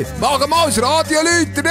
Hey, mach mal das Radio läuten!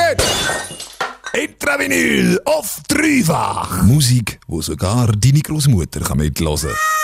Intravinyl auf dreifach. Musik, wo sogar deine Großmutter mitlosen kann.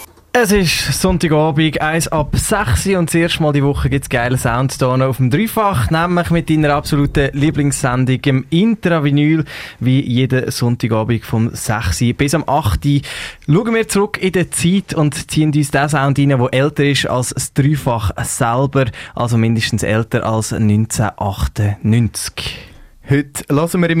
Es ist Sonntagabend, eins ab 6 Uhr und das erste Mal die Woche gibt es geile Sound hier auf dem Dreifach, nämlich mit deiner absoluten Lieblingssendung im Intravinyl, wie jeden Sonntagabend vom 6 Uhr bis am 8 Uhr. Schauen wir zurück in die Zeit und ziehen uns den Sound rein, der älter ist als das Dreifach selber, also mindestens älter als 1998. Heute hören wir im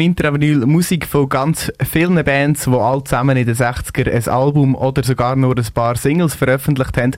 Intravenil Musik von ganz vielen Bands, die alle zusammen in den 60er ein Album oder sogar nur ein paar Singles veröffentlicht haben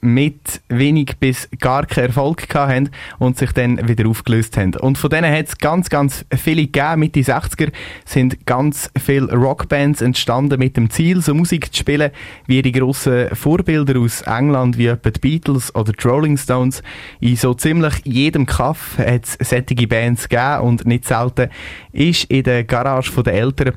mit wenig bis gar keinen Erfolg hatten und sich dann wieder aufgelöst haben. Und von denen hat es ganz, ganz viele gegeben. Mitte 60er sind ganz viele Rockbands entstanden mit dem Ziel, so Musik zu spielen wie die grossen Vorbilder aus England, wie etwa die Beatles oder die Rolling Stones. In so ziemlich jedem Kaff hat es solche Bands gegeben und nicht selten ist in der Garage der Eltern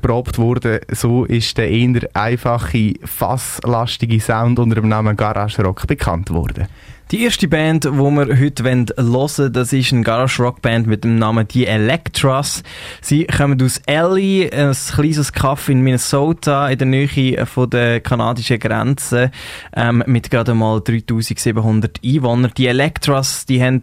probt worden. So ist der eher einfache, fasslastige Sound unter dem Namen Garage Rock bekannt worden. Die erste Band, die wir heute hören wollen, das ist eine Garage-Rock-Band mit dem Namen Die Electras. Sie kommen aus Ellie, ein kleines Kaff in Minnesota, in der Nähe von der kanadischen Grenze, ähm, mit gerade mal 3700 Einwohnern. Die Electras, die haben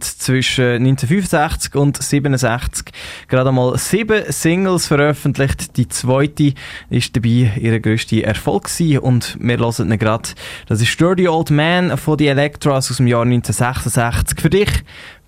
zwischen 1965 und 1967 gerade mal sieben Singles veröffentlicht. Die zweite ist dabei ihre grösste Erfolg gewesen und wir hören ihn gerade. Das ist Dirty Old Man von Die Electras aus dem Jahr 1966. Für dich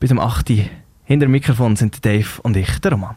bis zum 8. Hinter dem Mikrofon sind Dave und ich, der Roman.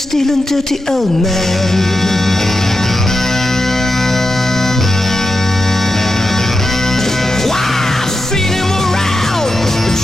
Stealing dirty old man.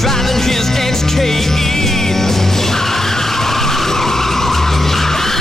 driving his XKE.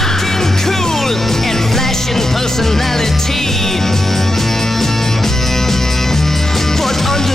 Looking cool and flashing personality.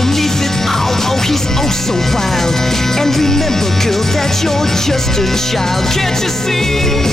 Underneath it all, oh, he's oh so wild. And remember, girl, that you're just a child. Can't you see?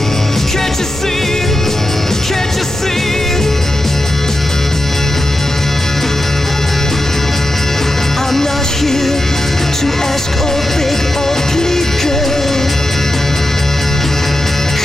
Can't you see? Can't you see? I'm not here to ask or beg or plead, girl.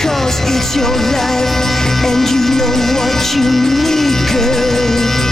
Cause it's your life and you know what you need, girl.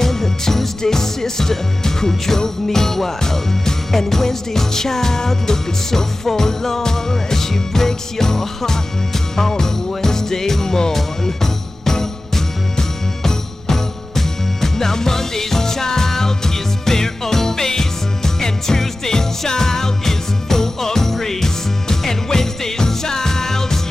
and her Tuesday sister who drove me wild. And Wednesday's child looking so forlorn as she breaks your heart on a Wednesday morn. Now Monday's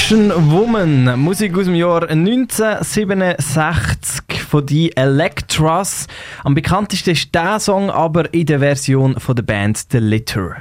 Action Woman, Musik aus dem Jahr 1967 von die Electras. Am bekanntesten ist der Song aber in der Version von der Band The Litter.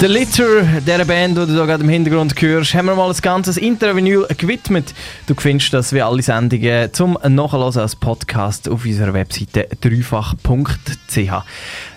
The Litter, der Band, die du da gerade im Hintergrund hörst, haben wir mal ein ganzes Intervinyl gewidmet. Du findest das wie alle Sendungen zum Nachhören als Podcast auf unserer Webseite dreifach.ch.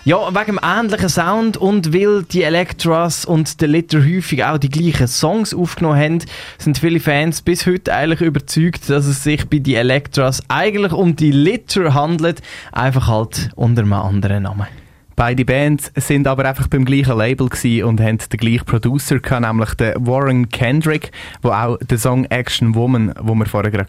Ja, wegen dem ähnlichen Sound und weil die Electras und The Litter häufig auch die gleichen Songs aufgenommen haben, sind viele Fans bis heute eigentlich überzeugt, dass es sich bei die Electras eigentlich um die Litter handelt, einfach halt unter einem anderen Namen. Beide Bands sind aber einfach beim gleichen Label und haben den gleichen Producer gehabt, nämlich den Warren Kendrick, der auch den Song Action Woman, wo wir vorher gerade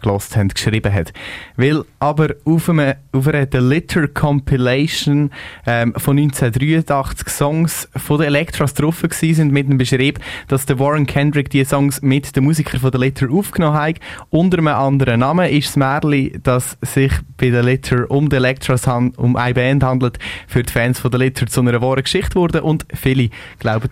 gelost haben, geschrieben hat. Weil aber auf, einem, auf einer The Litter Compilation ähm, von 1983 Songs von den Electras drauf gewesen sind mit dem Beschrieb, dass der Warren Kendrick die Songs mit den Musikern von The Litter aufgenommen hat. Unter einem anderen Namen ist das Märli, dass sich bei The Litter um die Electras um eine Band handelt, für die Fans von The Litter zu einer wahren Geschichte wurde und viele glauben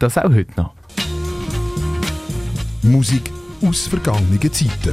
das auch heute noch. Musik aus vergangenen Zeiten.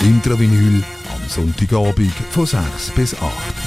Intravinyl am Sonntagabend von 6 bis 8.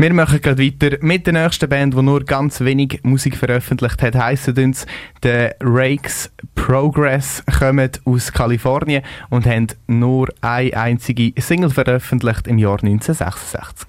Wir machen gerade weiter mit der nächsten Band, die nur ganz wenig Musik veröffentlicht hat. Heissen uns The Rakes Progress, kommen aus Kalifornien und haben nur eine einzige Single veröffentlicht im Jahr 1966.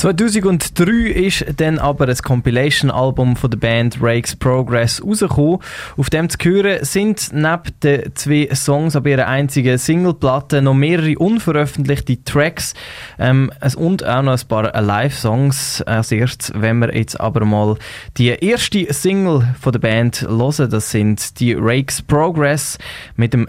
2003 ist dann aber ein Compilation-Album von der Band Rakes Progress rausgekommen. Auf dem zu hören sind neben den zwei Songs aber ihrer einzigen Singleplatte noch mehrere unveröffentlichte Tracks ähm, und auch noch ein paar Live-Songs. Als erstes, wenn wir jetzt aber mal die erste Single von der Band hören, das sind die Rakes Progress mit dem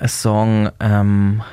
Song ähm,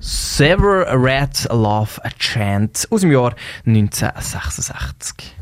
Sever a Love a Chant aus dem Jahr 1966.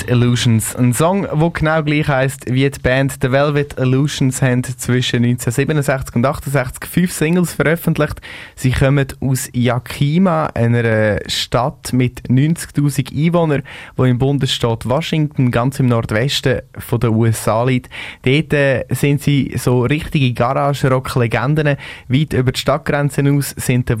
Illusions. Ein Song, der genau gleich heisst wie die Band. The Velvet Illusions haben zwischen 1967 und 1968 fünf Singles veröffentlicht. Sie kommen aus Yakima, einer Stadt mit 90.000 Einwohnern, die im Bundesstaat Washington, ganz im Nordwesten von den USA liegt. Dort äh, sind sie so richtige Garage-Rock-Legenden. Weit über die Stadtgrenzen aus sind die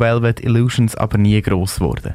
Velvet Illusions aber nie gross geworden.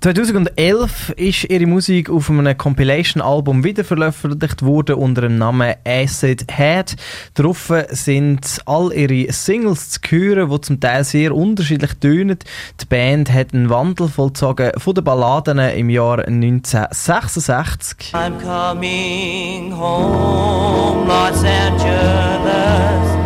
2011 ist ihre Musik auf einem Compilation-Album wieder veröffentlicht worden unter dem Namen Acid Head. Darauf sind all ihre Singles zu hören, die zum Teil sehr unterschiedlich tönen. Die Band hat einen Wandel vollzogen von den Balladen im Jahr 1966. I'm coming home, Los Angeles.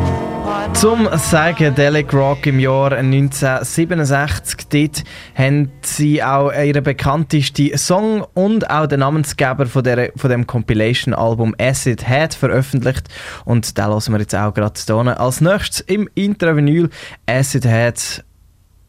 Zum Psychedelic Rock im Jahr 1967. Dort haben sie auch ihren bekanntesten Song und auch den Namensgeber von, der, von dem Compilation-Album Acid Head veröffentlicht. Und da lassen wir jetzt auch gerade hier. Als nächstes im Intravinyl Acid Head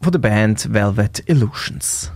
von der Band Velvet Illusions.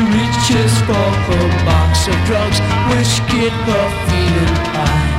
She reaches for her box of drugs, which get her feeling high.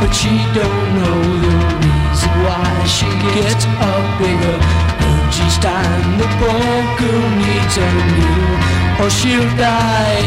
But she don't know the reason why she gets a bigger urge each time. The poor girl needs a meal or she'll die.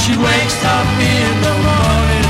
She wakes up in the morning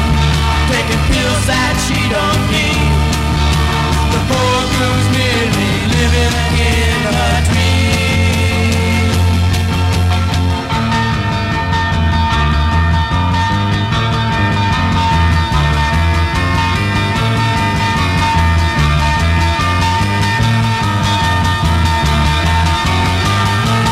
taking pills that she don't need. The poor girl's merely living in a dream.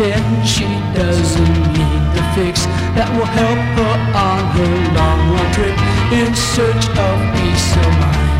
And she doesn't need the fix that will help her on her long road trip in search of peace of mind.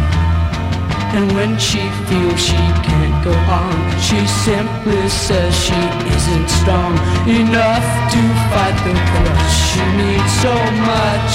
And when she feels she can't go on, she simply says she isn't strong enough to fight the crush she needs so much.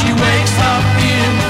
She wakes up in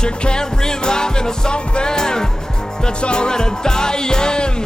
But you can't breathe life into something that's already dying.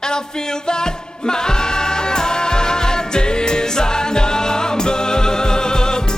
And I feel that my days are numbered.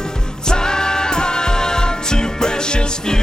Time too precious few.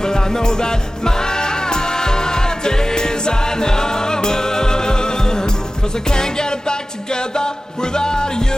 But I know that my days are numbered. Cause I can't get it back together without you.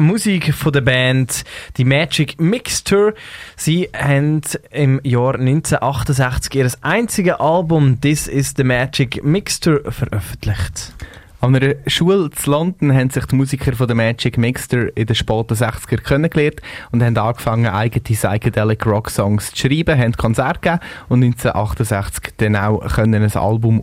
Musik von der Band die Magic Mixture. Sie haben im Jahr 1968 ihr einziges Album This is the Magic Mixture veröffentlicht. An einer Schule zu London haben sich die Musiker von der Magic Mixter in den späten 60er kennengelernt und haben angefangen, eigene Psychedelic Rock Songs zu schreiben, haben Konzerte gegeben und 1968 dann auch ein Album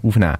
aufnehmen.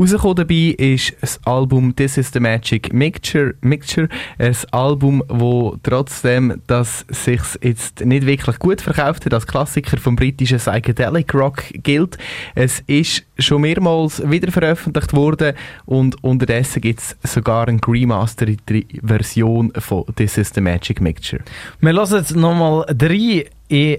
Rausgekommen dabei ist das Album This is the Magic Mixture, Mixture ein Album, wo trotzdem, dass sich jetzt nicht wirklich gut verkauft hat, als Klassiker vom britischen Psychedelic Rock gilt. Es ist schon mehrmals wieder veröffentlicht worden und unterdessen gibt es sogar eine remasterte Version von This is the Magic Mixture. Wir hören jetzt nochmal drei in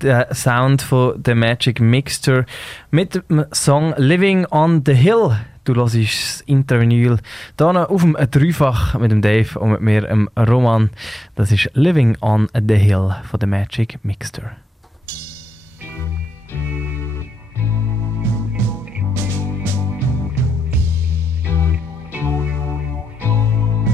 den Sound von The Magic Mixture mit dem Song Living on the Hill. Du hörst das Intervinyl hier auf dem Dreifach mit dem Dave und mit mir, dem Roman. Das ist Living on the Hill von The Magic Mixture.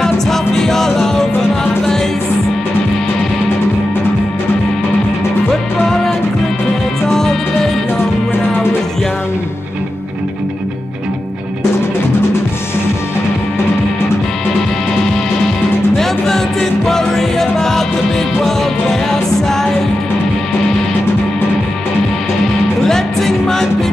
got top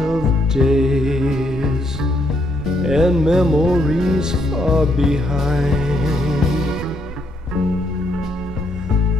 of days and memories far behind.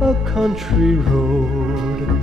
A country road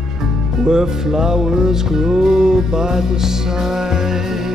where flowers grow by the side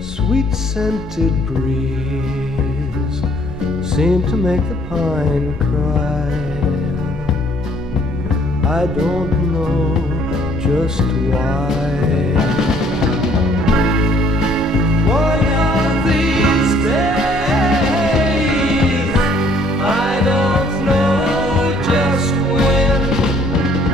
sweet scented breeze seem to make the pine cry. I don't know just why.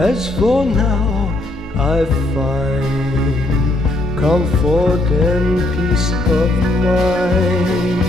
As for now, I find comfort and peace of mind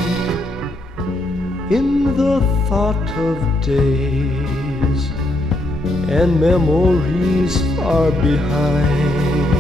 in the thought of days and memories far behind.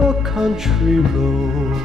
A country road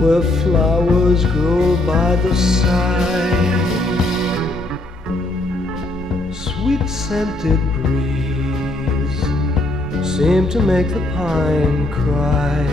where flowers grow by the side scented breeze seem to make the pine cry.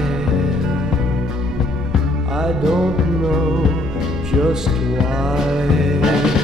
I don't know just why.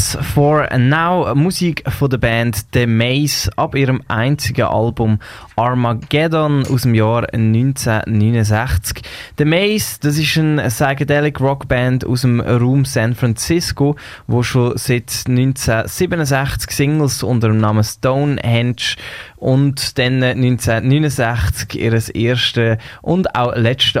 Yes for Now, Musik von der Band The Maze ab ihrem einzigen Album Armageddon aus dem Jahr 1969. The Maze, das ist eine psychedelic Rockband aus dem Raum San Francisco, wo schon seit 1967 Singles unter dem Namen Stonehenge und dann 1969 ihr erstes und auch letztes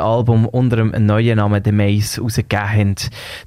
Album unter dem neuen Namen The Maze rausgegeben haben.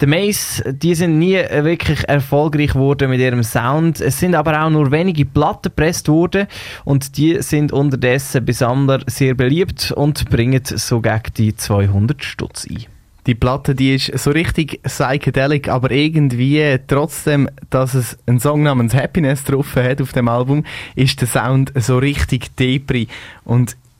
The Maze, die sind nie wirklich erfolgreich geworden mit ihrem Sound. Es sind aber auch nur wenige Platten gepresst worden und die sind unterdessen Sammlern sehr beliebt und bringen so gegen die 200 Stutz ein. Die Platte, die ist so richtig psychedelic, aber irgendwie trotzdem, dass es einen Song namens Happiness drauf hat auf dem Album, ist der Sound so richtig depri und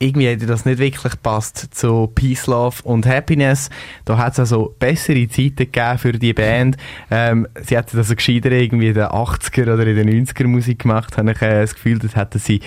irgendwie hätte das nicht wirklich passt zu Peace, Love und Happiness. Da hat es also bessere Zeiten gegeben für die Band. Ähm, sie hätten also gescheiter irgendwie in den 80er oder in den 90er Musik gemacht, habe ich äh, das Gefühl, das hätten sie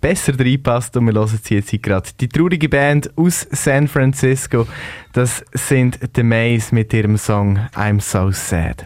besser reinpasst und wir hören sie jetzt gerade. Die traurige Band aus San Francisco, das sind The Maze mit ihrem Song I'm So Sad.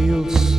I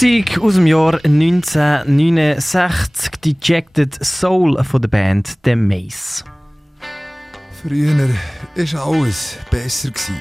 Musik aus dem Jahr 1969, Dejected Soul von der Band The Maze. Früher war alles besser. Gewesen.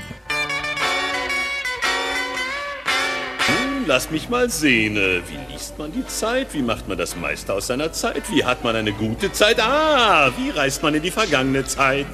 Hm, Lass mich mal sehen. äh, Wie liest man die Zeit? Wie macht man das meiste aus seiner Zeit? Wie hat man eine gute Zeit? Ah, wie reist man in die vergangene Zeit?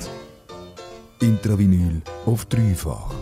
Intravinyl auf dreifach.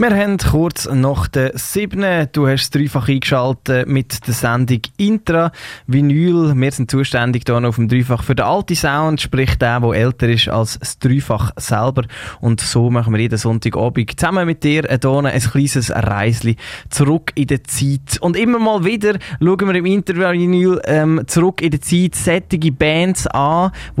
Wir haben kurz nach der 7. Du hast es dreifach eingeschaltet mit der Sendung Intra Vinyl. Wir sind zuständig hier auf dem Dreifach für den alten Sound, sprich der, der älter ist als das Dreifach selber. Und so machen wir jeden Sonntagabend zusammen mit dir hier ein kleines Reisli zurück in die Zeit. Und immer mal wieder schauen wir im Intra Vinyl ähm, zurück in die Zeit sättige Bands an, die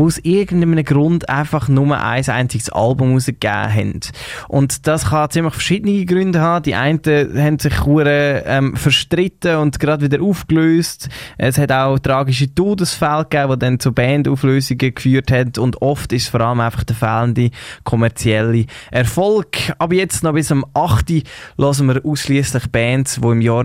aus irgendeinem Grund einfach nur ein einziges Album rausgegeben haben. Und das kann ziemlich verschiedene Gründe haben. Die einen haben sich hure, ähm, verstritten und gerade wieder aufgelöst. Es hat auch tragische Todesfälle gegeben, die dann zu Bandauflösungen geführt haben. Und oft ist vor allem einfach der fehlende kommerzielle Erfolg. Aber jetzt noch bis zum 8. hören wir ausschließlich Bands, die im Jahr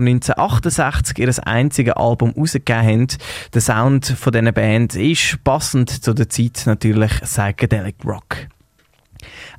1968 ihr einziges Album rausgegeben haben. Der Sound von diesen Band ist passend zu der Zeit natürlich Psychedelic Rock.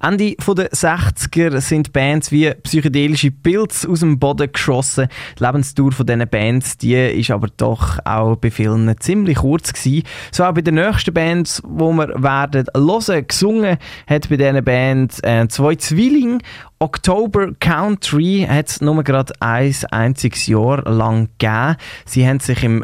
Ende der 60er sind Bands wie psychedelische Pilze aus dem Boden geschossen. Die Lebensdauer von diesen Bands, die ist aber doch auch bei vielen ziemlich kurz gewesen. So auch bei den nächsten Bands, wo wir werden hören. Gesungen hat bei diesen Bands äh, zwei Zwillinge. October Country hat es nur gerade ein einziges Jahr lang gegeben. Sie haben sich im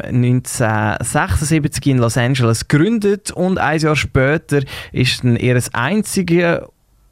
1976 in Los Angeles gegründet und ein Jahr später ist dann ihr einziges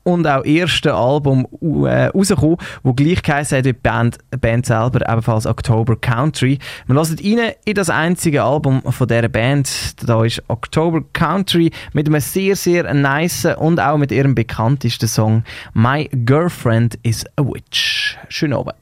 und auch erste Album äh, rausgekommen, wo gleich geheißen hat wie die Band, Band selber, ebenfalls October Country. Wir hören rein in das einzige Album von dieser Band. Da ist October Country mit einem sehr, sehr nice und auch mit ihrem bekanntesten Song My Girlfriend is a Witch. Schön oben.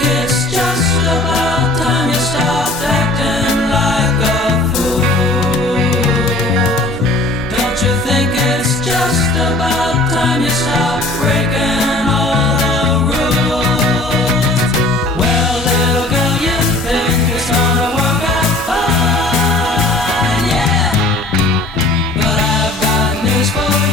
It's just about time you stopped acting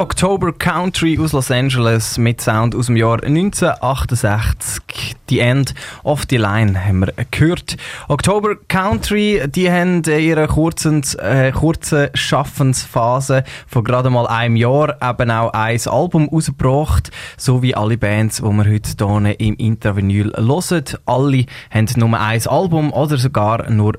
October Country aus Los Angeles mit Sound aus dem Jahr 1968. The End of the Line haben wir gehört. October Country, die haben ihre kurzen, äh, kurzen Schaffensphase von gerade mal einem Jahr eben auch ein Album rausgebracht, so wie alle Bands, die wir heute hier im Intravinyl hören. Alle haben nur ein Album oder sogar nur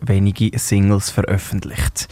wenige Singles veröffentlicht.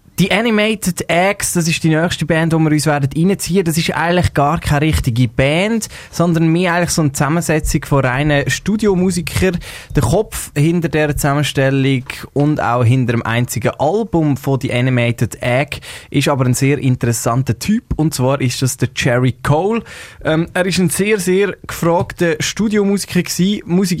Die Animated Eggs, das ist die nächste Band, die wir uns werden reinziehen. Das ist eigentlich gar keine richtige Band, sondern mehr eigentlich so eine Zusammensetzung von reinen Studiomusikern. Der Kopf hinter der Zusammenstellung und auch hinter dem einzigen Album von die Animated Egg ist aber ein sehr interessanter Typ. Und zwar ist das der Jerry Cole. Ähm, er ist ein sehr, sehr gefragter Studiomusiker gewesen. Musik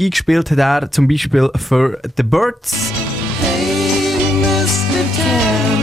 eingespielt hat er zum Beispiel für The Birds. Hey, Mr.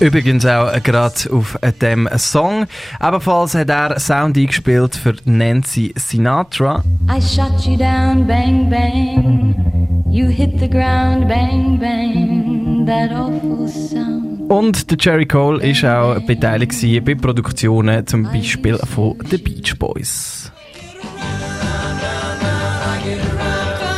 Übrigens auch äh, gerade auf äh, dem Song. Ebenfalls hat er Sound eingespielt für Nancy Sinatra. I shot you down, bang, bang. You hit the ground, bang, bang. That awful sound. Und der Jerry Cole ist auch beteiligt bei Produktionen, zum Beispiel von The Beach Boys.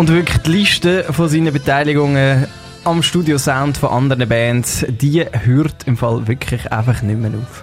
Und wirklich die Liste von seinen Beteiligungen am Studio-Sound von anderen Bands, die hört im Fall wirklich einfach nicht mehr auf.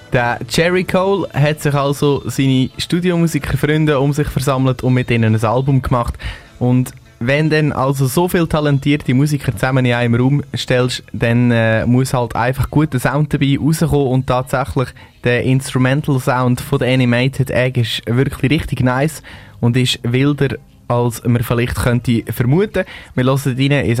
Der Jerry Cole hat sich also seine Studiomusikerfreunde um sich versammelt und mit ihnen ein Album gemacht. Und wenn dann also so viele talentierte Musiker zusammen in einem Raum stellst, dann äh, muss halt einfach guter Sound dabei rauskommen und tatsächlich der Instrumental Sound von der Animated Egg ist wirklich richtig nice und ist wilder als man vielleicht könnte vermuten. Wir hören rein ins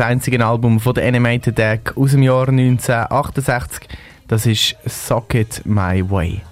einzige Album von der Animated Egg aus dem Jahr 1968. Das ist Socket My Way.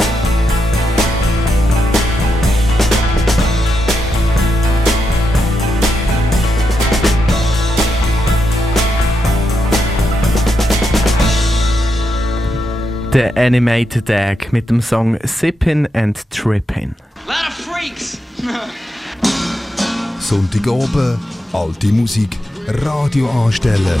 Der Animated Tag mit dem Song Sippin' and Trippin'. Lot of freaks. Sonntagabend, alte Musik, Radio anstellen.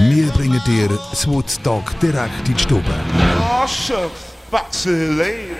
Wir bringen dir das Woodstock direkt in die Stube. Oh, shucks. Foxy lady.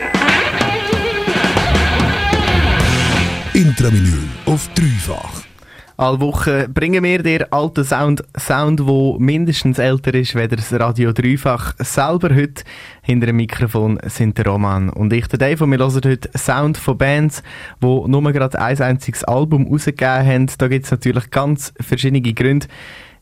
Intravinyl auf dreifach. Alle Woche bringen wir dir alten Sound, Sound, wo mindestens älter ist, wie das Radio Dreifach. Selber heute hinter dem Mikrofon sind der Roman und ich, der Dave, und wir hören heute Sound von Bands, die nur gerade ein einziges Album rausgegeben haben. Da gibt es natürlich ganz verschiedene Gründe,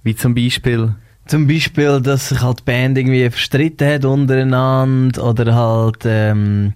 wie zum Beispiel Zum Beispiel, dass sich halt die Band irgendwie verstritten hat untereinander oder halt, ähm,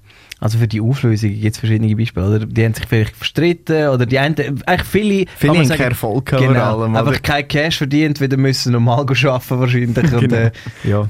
also für die Auflösung gibt es verschiedene Beispiele, oder? Die haben sich vielleicht verstritten oder die einen, eigentlich viele, Viele haben keinen Erfolg gehabt vor genau, allem, oder? einfach kein Cash verdient, wieder müssen normal arbeiten wahrscheinlich. Und, Genau. äh, Ja.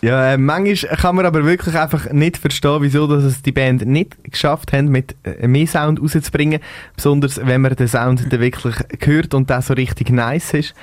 Ja, äh, manchmal kann man aber wirklich einfach nicht verstehen, wieso dass es die Band nicht geschafft haben, mit äh, mehr Sound rauszubringen. Besonders wenn man den Sound dann wirklich hört und der so richtig nice ist.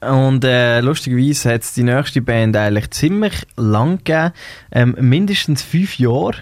Und äh, lustigerweise hat es die nächste Band eigentlich ziemlich lang gegeben, ähm, mindestens fünf Jahre.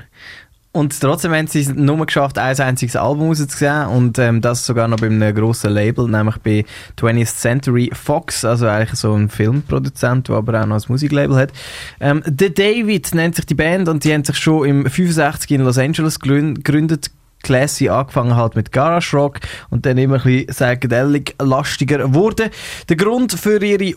Und trotzdem haben sie es nur geschafft, ein einziges Album rauszugeben und ähm, das sogar noch bei einem grossen Label, nämlich bei 20th Century Fox, also eigentlich so ein Filmproduzent, der aber auch noch ein Musiklabel hat. Ähm, The David nennt sich die Band und die haben sich schon im 65 in Los Angeles gegründet. Classy angefangen halt mit Garage Rock und dann immer ein bisschen psychedelic lastiger wurde. Der Grund für ihre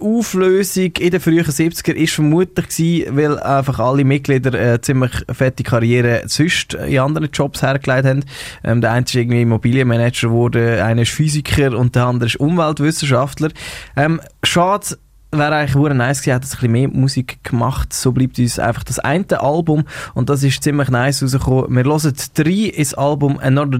Auflösung in den frühen 70er ist vermutlich gewesen, weil einfach alle Mitglieder äh, ziemlich fette Karriere sonst in anderen Jobs hergelegt haben. Ähm, der eine ist irgendwie Immobilienmanager geworden, einer ist Physiker und der andere ist Umweltwissenschaftler. Ähm, schade, wäre eigentlich hure nice gewesen, hätte es ein mehr Musik gemacht. So bleibt uns einfach das eine Album und das ist ziemlich nice rausgekommen. Wir hören drei ins Album Another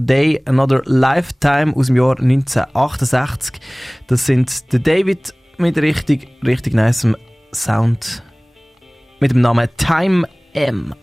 Day, Another Lifetime aus dem Jahr 1968. Das sind der David mit richtig, richtig nicem Sound mit dem Namen Time M.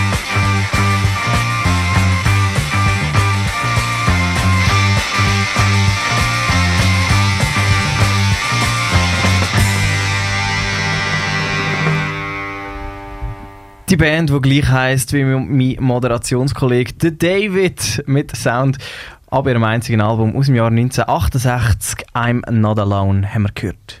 Die Band, die gleich heisst wie mein Moderationskollege der David mit Sound ab ihrem einzigen Album aus dem Jahr 1968, I'm Not Alone, haben wir gehört.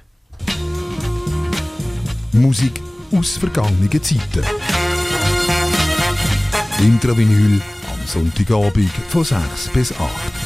Musik aus vergangenen Zeiten. Intravinyl am Sonntagabend von 6 bis 8.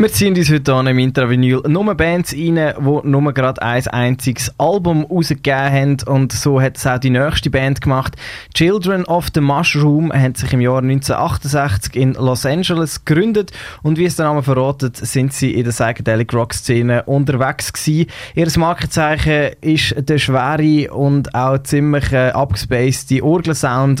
Wir ziehen uns heute an im Intravinyl nur Bands rein, die nur gerade ein einziges Album rausgegeben haben. Und so hat es auch die nächste Band gemacht. Children of the Mushroom haben sich im Jahr 1968 in Los Angeles gegründet. Und wie es der Name verratet, sind sie in der Psychedelic Rock Szene unterwegs gewesen. Ihr Markenzeichen ist der schwere und auch ziemlich äh, abgespacede Orgelsound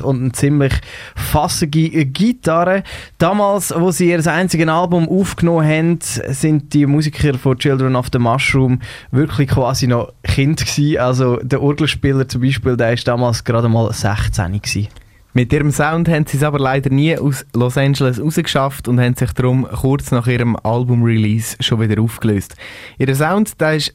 und eine ziemlich fassige Gitarre. Damals, wo sie ihr einziges Album aufgenommen haben, sind die Musiker von Children of the Mushroom wirklich quasi noch Kind gewesen. Also der Orgelspieler zum Beispiel, der ist damals gerade mal 16 gewesen. Mit ihrem Sound haben sie es aber leider nie aus Los Angeles rausgeschafft und haben sich darum kurz nach ihrem Album-Release schon wieder aufgelöst. Ihr Sound, der ist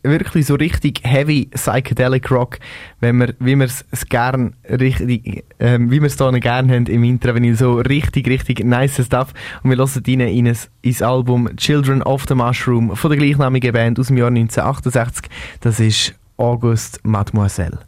wirklich so richtig heavy Psychedelic Rock, wenn wir, wie wir es gern richtig, ähm, wie wir es hier gern haben im Intravenil, so richtig, richtig nice Stuff. Und wir hören rein in ein, ins Album Children of the Mushroom von der gleichnamigen Band aus dem Jahr 1968. Das ist August Mademoiselle.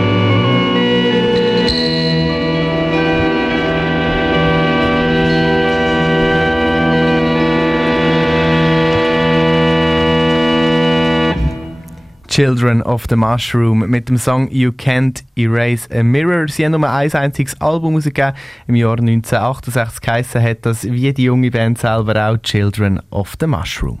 Children of the Mushroom mit dem Song You Can't Erase a Mirror. Sie haben nur ein einziges Album rausgegeben. Im Jahr 1968 geheissen hat das, wie die junge Band selber auch, Children of the Mushroom.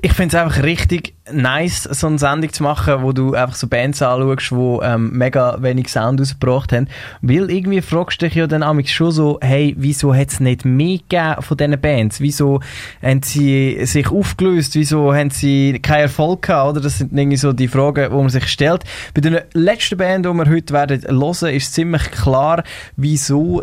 Ich finde es einfach richtig nice, so eine Sendung zu machen, wo du einfach so Bands anschaust, die ähm, mega wenig Sound rausgebracht haben. Weil irgendwie fragst du dich ja dann amigs schon so, hey, wieso hat es nicht mehr gegeben von diesen Bands? Wieso haben sie sich aufgelöst? Wieso haben sie keinen Erfolg gehabt? Oder? Das sind irgendwie so die Fragen, die man sich stellt. Bei der letzten Band, die wir heute werden hören, ist ziemlich klar, wieso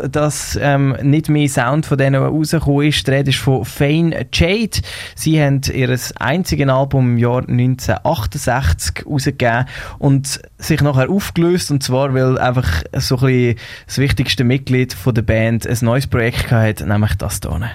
das ähm, nicht mehr Sound von denen rausgekommen ist. Die Rede ist von Fane Jade. Sie haben ihr einziges Album im Jahr 1968 rausgegeben und sich nachher aufgelöst und zwar, weil einfach so ein bisschen das wichtigste Mitglied von der Band ein neues Projekt hatte, nämlich das hier.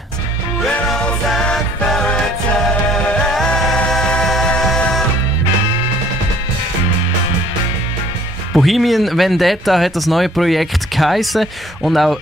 Bohemian Vendetta hat das neue Projekt geheissen und auch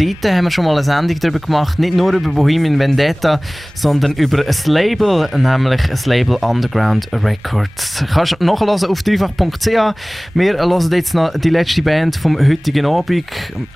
dort haben wir schon mal eine Sendung darüber gemacht, nicht nur über Bohemian Vendetta, sondern über ein Label, nämlich das Label Underground Records. Kannst du nachhören auf dreifach.ch. Wir hören jetzt noch die letzte Band vom heutigen Abend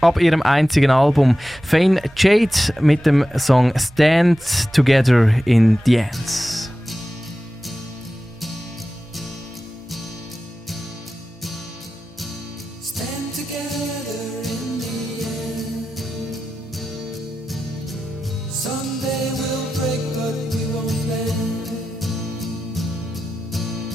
ab ihrem einzigen Album Fane Jade mit dem Song Stand Together in the Ends.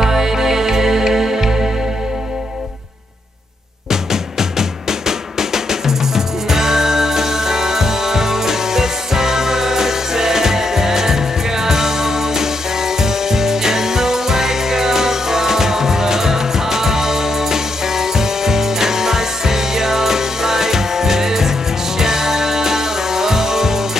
fighting.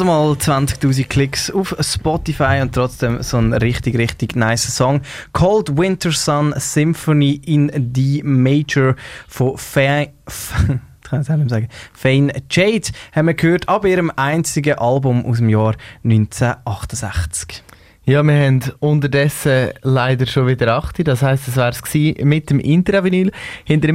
Gerade mal 20.000 Klicks auf Spotify und trotzdem so ein richtig, richtig nice Song. Cold Winter Sun Symphony in D Major von Fa kann ich auch nicht sagen. Fane Jade haben wir gehört ab ihrem einzigen Album aus dem Jahr 1968. Ja, wir haben unterdessen leider schon wieder 8. Das heisst, das wäre es mit dem Intravinyl. Hinter dem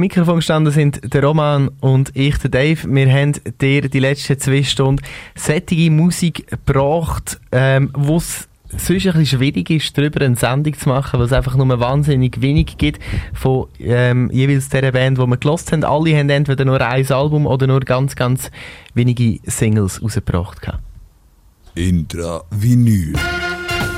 Mikrofon gestanden sind der Roman und ich, der Dave. Wir haben dir die letzten zwei Stunden sättige Musik gebracht, ähm, wo es sonst ein bisschen schwierig ist, darüber eine Sendung zu machen, weil es einfach nur wahnsinnig wenig gibt von ähm, jeweils der Band, die wir gelost haben. Alle haben entweder nur ein Album oder nur ganz, ganz wenige Singles rausgebracht. gehabt.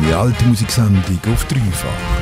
Deine alte Musiksendung auf dreifach.